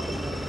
Stop.